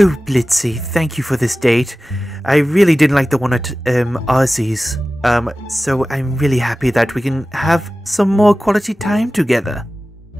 Oh, Blitzy, thank you for this date. I really didn't like the one at um Ozzie's. Um, so I'm really happy that we can have some more quality time together.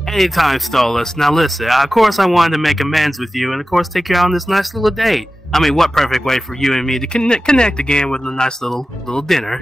Anytime, Stolas. Now listen, of course I wanted to make amends with you and of course take you out on this nice little date. I mean, what perfect way for you and me to connect, connect again with a nice little little dinner.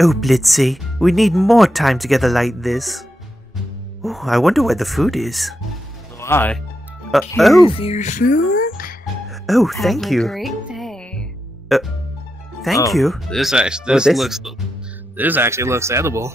Oh, Blitzy, we need more time together like this. Oh, I wonder where the food is. Why? Uh, oh, Here's your food. Oh, Have thank a you, Great day. Uh, thank Oh, you. This actually Oh, this, this- looks this actually looks edible.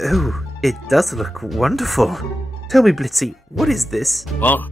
Oh, it does look wonderful. Tell me, Blitzy, what is this? Well,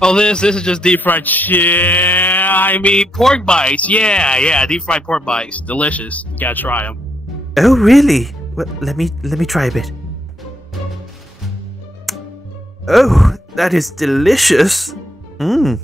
oh this this is just deep fried shit. I mean pork bites. Yeah, yeah, deep fried pork bites. Delicious. You gotta try them. Oh, really? Well, let me let me try a bit. Oh, that is delicious. Mmm.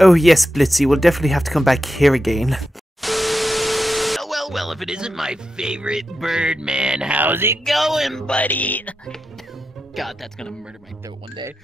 Oh yes, Blitzy, we'll definitely have to come back here again. Oh, well, well, if it isn't my favorite bird, man, how's it going, buddy? God, that's gonna murder my throat one day.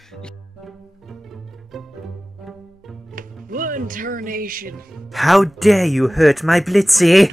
One tarnation. How dare you hurt my Blitzy?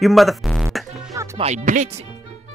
You mother. Not my Blitzy!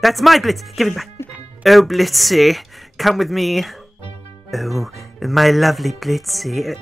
That's my Blitz. Give it back. Oh, Blitzy, come with me. Oh, my lovely Blitzy.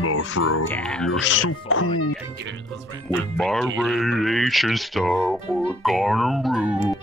Mushroom, Yeah, you're so cool. Yeah, get those right With now. my radiation star, we're gonna rule.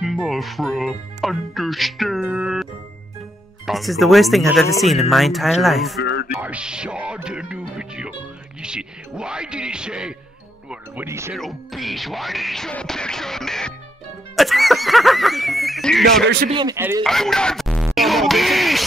Mushroom, understand. This is the worst thing I've ever seen in my entire life. I saw the new video. You see, why did he say, when he said obese, why did he show a picture of me? No, there should be an edit.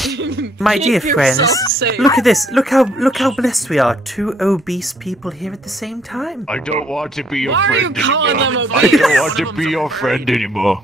I'm not obese! My dear friends, look at this. Look how look how blessed we are. Two obese people here at the same time. I don't want to be your Why are you friend calling anymore. them I don't want to be your friend anymore.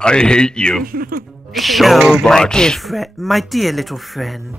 I hate you so oh, my dear much. friend, my dear little friend.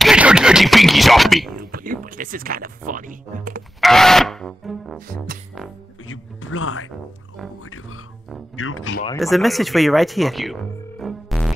Get your dirty pinkies off me! But, but this is kind of funny. Ah! You blind? Oh, whatever. You blind? There's a message for you right here. Fuck you.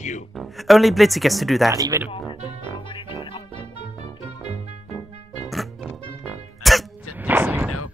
You. Only Blitzy gets to do that. Not even. just, just so you know,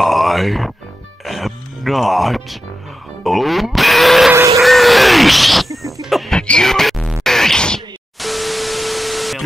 I am want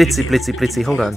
Blitzy, Blitzy, Blitzy, hold on.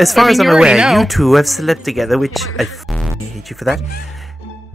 As far as I'm you aware, know. you two have slept together, which I f- hate you for that.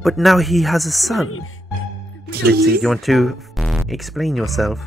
But now he has a son. Blitzy, do you want to f- explain yourself?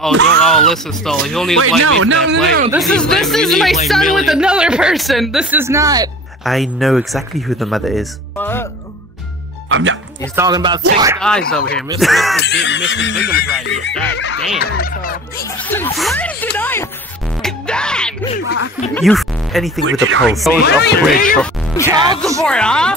Oh, don't, oh, listen, Stolas. You don't need to Wait, no, no, no, no. This is this is my blame son with another person. This is not. I know exactly who the mother is. I'm not. He's talking about six eyes over here. Mr. Mr. Big, Mr. Bigum's right here. God damn. Since when did I f- that? You f- anything with a pulse. Where are you Wait, paying your child support, huh?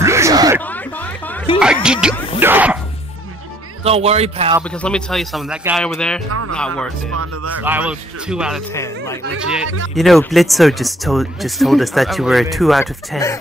I did no! Don't worry, pal, because let me tell you something. That guy over there, not worth it. I was two out of ten, like legit. You know, Blitzo just told just told us that you were a two out of ten.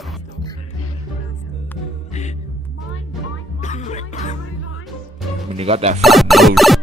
When you got that fucking nose.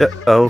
Uh oh.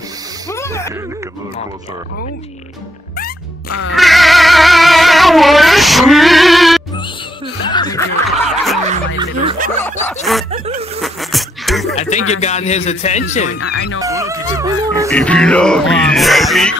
I think you've gotten his attention. I know. If you love me, let me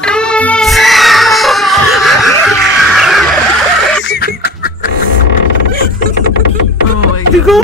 Oh You go.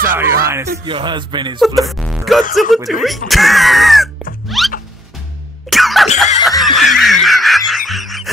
Sorry, Your Highness. Your husband is God, someone do it.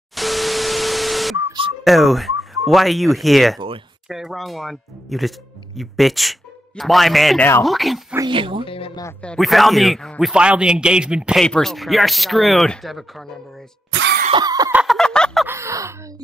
Oh, why are you here? Okay, wrong one. You just, you bitch. My man now. Looking for you. We found you? the we filed the engagement papers. Oh, crap, You're I forgot what screwed. Debit card number is.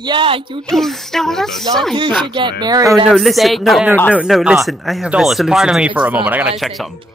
Yeah, you two, y'all two should get married. Oh no, listen, steak no, no, no, no, Ah, listen. I have a Stolas, solution. pardon me for a moment. I gotta check something.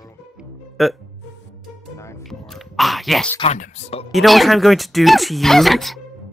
Nine four. Ah, yes, condoms. You know what I'm going to do to you?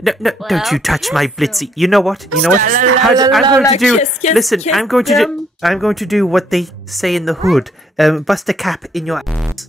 No, no, don't you touch my Blitzy. You know what? You know what? How- I'm going to do. kiss, kiss, Listen, kiss I'm going to do. I'm going to do what they say in the hood. Um, bust a cap in your. ass.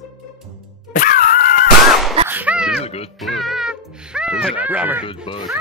a good book. This is good book.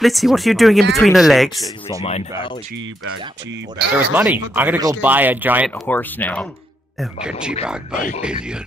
Blitzy, what are you doing in between her legs? It's all mine. Back G, back G, back There was money. I'm gonna go buy a giant horse now. Get teabagged by an alien.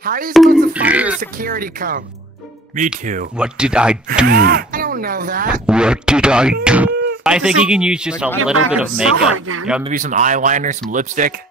How are you supposed to find your security code? Me too. What did I do? I don't know that. What did I do? I think you can use just a little bit of makeup. man. You know, maybe some eyeliner, some lipstick.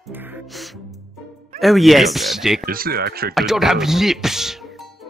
Oh yes. Lipstick. This is actually a I good don't have lips.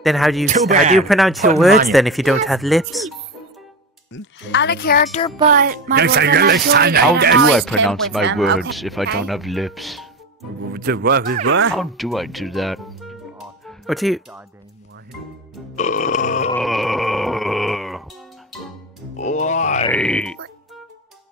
Then how do you Too how do you pronounce your Put 'em on words then if you don't have lips? Hmm? Out of character, but my Yes, I boyfriend got actually How do I pronounce my them. words Okay, if I don't have lips? The what? what? How do I do that? What do you? Uh, why?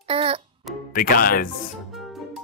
Uh, Because.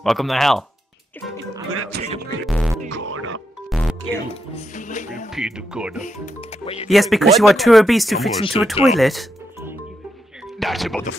Welcome to hell. I'm gonna take a corner. You. Repeat the corner. Yes, because you are too obese to I'm fit into a down. toilet. That's about the.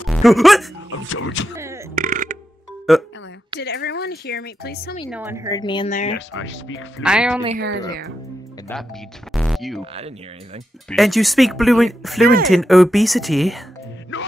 I'm sorry. Did everyone hear me? Please tell me no one heard me in there. Yes, I speak. I only heard you. And that means you. I didn't hear anything. and you speak fluent fluent in obesity. No,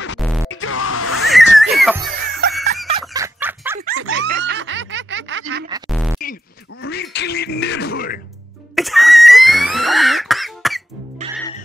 wrinkly nipple.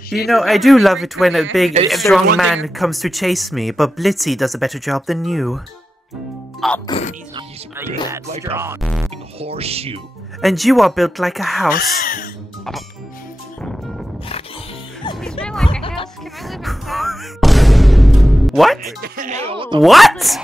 You know, I do love it when a big, If strong man thing- comes to chase me, but Blitzy does a better job than you. He's not really that like strong. a f***ing horseshoe. And you are built like a house. What? What?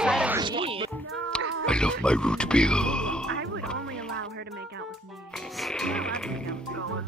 I love my root beer. I would only allow her to make out with me.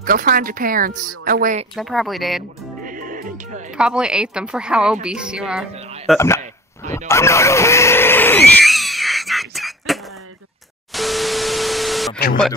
Go find your parents. Oh wait, they probably did. Probably ate them for how obese you are. Uh, I'm not. I'm not obese. What?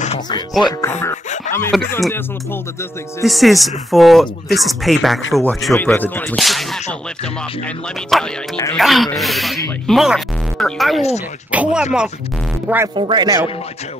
What? I mean, we're gonna dance on the pole that doesn't exist. This is for this is payback for what your brother did to me. I had to lift him up, and let me tell you, he made Ah! it. Motherfucker, I will pull out my rifle right now.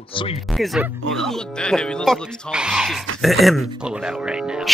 Sweet. Is it? He doesn't look that heavy. He looks, looks tall. Just- Ahem. Pull it out right now.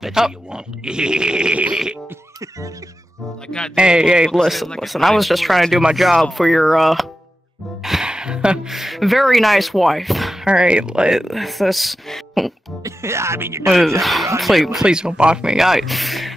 Bet Oh. you you won't. like, goddamn, Hey, hey, listen, like, listen. I was just trying to do my job for your, uh, very nice wife. All right, like, this. I mean, you're Uh, not please, please don't block me. I,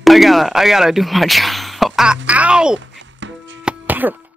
I gotta, I gotta do my job. Ah, ow!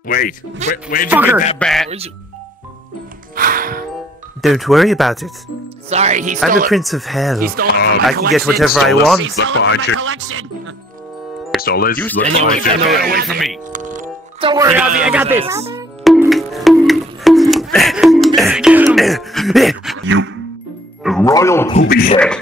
Wait, where, where'd you Fucker. get that bat? Don't worry about it. Sorry, he I'm stole the it. Prince of Hell. He stole it from Oh, I can get whatever I He want. stole it from behind my you. collection. So let's You stole go it. get that No, bat away from me. Don't worry, about Ozzie, I got this. You royal poopy head.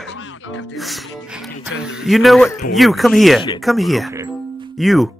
You know what? You come here. Come here. You.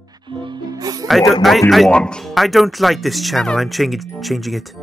I What- don't. what I, do you I, want? I don't like this channel. I'm changing changing it.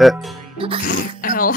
Uh, Ow.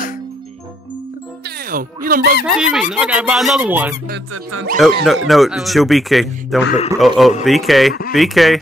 Damn, you done broke the TV. Now I gotta buy another one. oh no no, show BK. Don't. Look. Oh oh BK BK.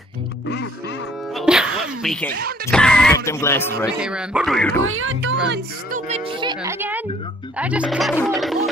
BK. Get them glasses right. Okay, run. What do you do? What are you doing? Stupid shit again. I just kept on doing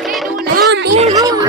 Isn't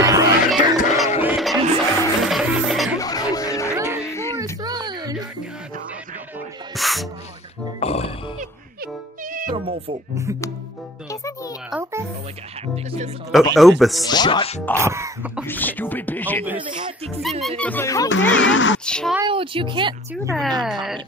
haptic. Oh Obus. Shut up, you stupid bitch. How dare you? Child. You can't do that.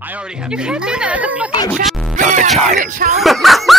I already have. You can't do that. The fucking child. Not the child. child. You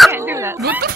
can't do that. What the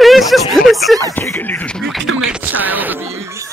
It's just. It's just. I take a little sneak. Make child abuse.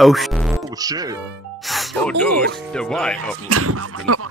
Oh sh- Oh shit. Oh no, it's the white. Oh.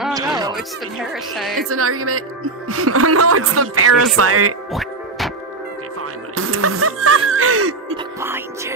Oh no, it's the parasite. It's an argument. oh no, it's the parasite. Okay, fine, buddy.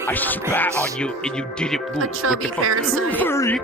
I spat on you and you didn't move. A What chubby the fuck? parasite. Hurry.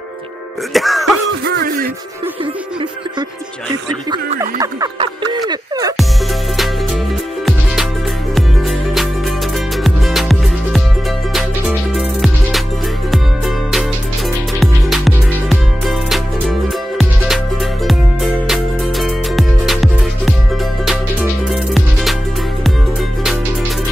Giant buddy.